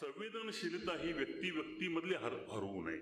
संवेदनशीलता ही व्यक्ती व्यक्तीमधली हर हरवू नये.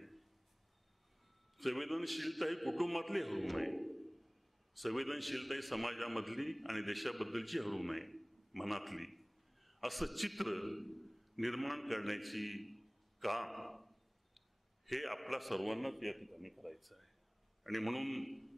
संवेदनशीलता ही कुटुंबातली हरवू नये. संवेदनशीलता ही समाजामधली आणि देशाबद्दलची हरवू नये मनातली. असं चित्र निर्माण करण्याची काम हे आपल्या सर्वांनाच या ठिकाणी करायचं आहे. आणि म्हणून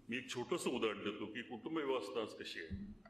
मी एक छोटंसं उदाहरण देतो की कुटुंब व्यवस्था आज कशी आहे?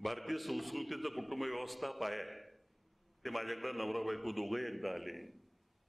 भारतीय संस्कृतीचं कुटुंब व्यवस्था पाय आहे. ते माझ्याकडे नवरा बायको दोघंही एकदा आले.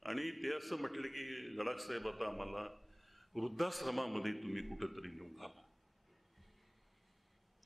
आणि ते असं म्हटले की गडाख साहेब आता आम्हाला वृद्धाश्रमामध्ये तुम्ही कुठेतरी नेऊन घाला.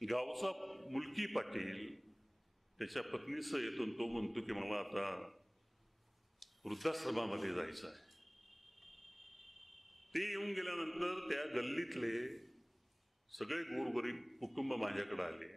गावचा मुलकी पाटील त्याच्या पत्नीसह येतून तो म्हणतो की मला आता वृद्धाश्रमामध्ये जायचं आहे. ते येऊन गेल्यानंतर त्या गल्लीतले सगळे गोरगरीब कुटुंब माझ्याकडे आले.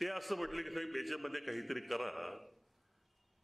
ते असं म्हटले की साहेब याच्यामध्ये काहीतरी करा.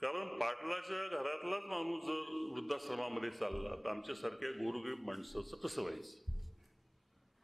कारण पाटलाच्या घरातलाच माणूस जर वृद्धाश्रमामध्ये चालला तर आमच्यासारख्या गोरगरीब माणसाचं कसं व्हायचं?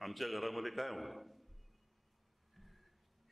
आमच्या घरामध्ये काय होणार?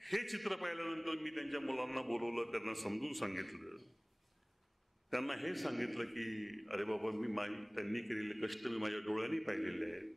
हे चित्र पाहिल्यानंतर मी त्यांच्या मुलांना बोलवलं त्यांना समजून सांगितलं. त्यांना हे सांगितलं की अरे बाबा मी माई त्यांनी केलेले कष्ट मी माझ्या डोळ्यांनी पाहिलेले आहेत.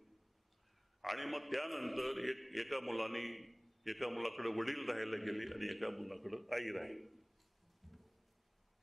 आणि मग त्यानंतर एक एका मुलाने एका मुलाकडे वडील राहायला गेले आणि एका मुलाकडे आई राहिली.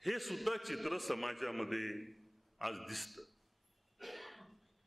हे सुद्धा चित्र समाजामध्ये आज दिसतं.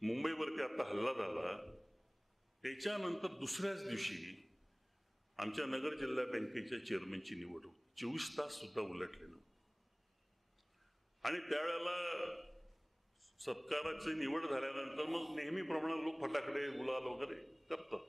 मुंबईवरती आता हल्ला झाला. त्याच्यानंतर दुसऱ्याच दिवशी आमच्या नगर जिल्हा बँकेच्या चेअरमनची निवड होती. चोवीस तास सुद्धा उलटले नव्हते. आणि त्यावेळेला सत्काराची निवड झाल्यानंतर मग नेहमीप्रमाणे लोक फटाकडे गुलाल वगैरे करतात.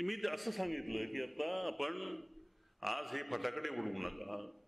मी ते असं सांगितलं की आता आपण आज हे फटाकडे उडवू नका.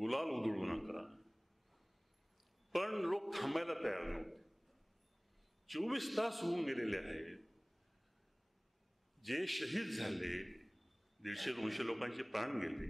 गुलाल उधळू नका पण लोक थांबायला तयार नव्हते. चोवीस तास होऊन गेलेले आहेत. जे शहीद झाले दीडशे दोनशे लोकांचे प्राण गेले.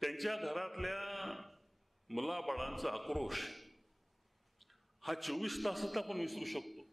त्यांच्या घरातल्या मुलाबाळांचा आक्रोश हा चोवीस तासात आपण विसरू शकतो.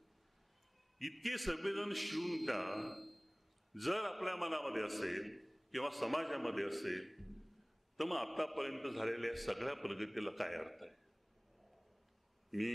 इतके संवेदनशीलता जर आपल्या मनामध्ये असेल किंवा समाजामध्ये असेल तर मग आतापर्यंत झालेल्या सगळ्या प्रगतीला काय अर्थ आहे? मी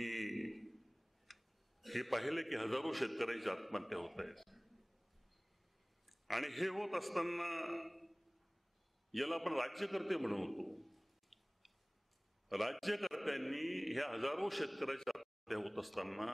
हे पाहिलं की हजारो शेतकऱ्यांची आत्महत्या होत आहेत आणि हे होत असताना याला आपण राज्यकर्ते म्हणवतो राज्यकर्त्यांनी ह्या हजारो शेतकऱ्याच्या आत्महत्या होत असताना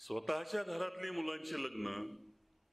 स्वतःच्या घरातली मुलांची लग्न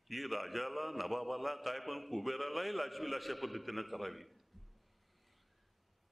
ही राजाला नवाबाला काय पण कुबेरालाही लाजवी अशा पद्धतीनं करावी.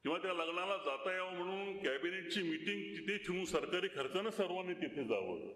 किंवा त्या लग्नाला जाता यावं म्हणून कॅबिनेटची मीटिंग तिथे ठेवून सरकारी खर्चानं सर्वांनी तिथे जावं.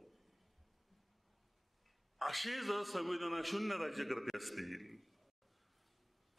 असे जर संवेदना शून्य राज्यकर्ते असतील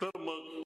तर मग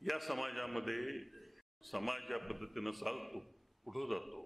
या समाजामध्ये समाज ज्या पद्धतीनं चालतो कुठं जातो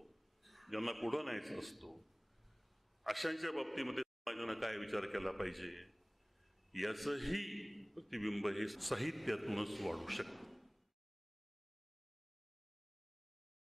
ज्यांना कुठं न्यायचं असतो अशांच्या बाबतीमध्ये समाजानं काय विचार केला पाहिजे याचंही प्रतिबिंब हे साहित्यातूनच वाढू शकतं.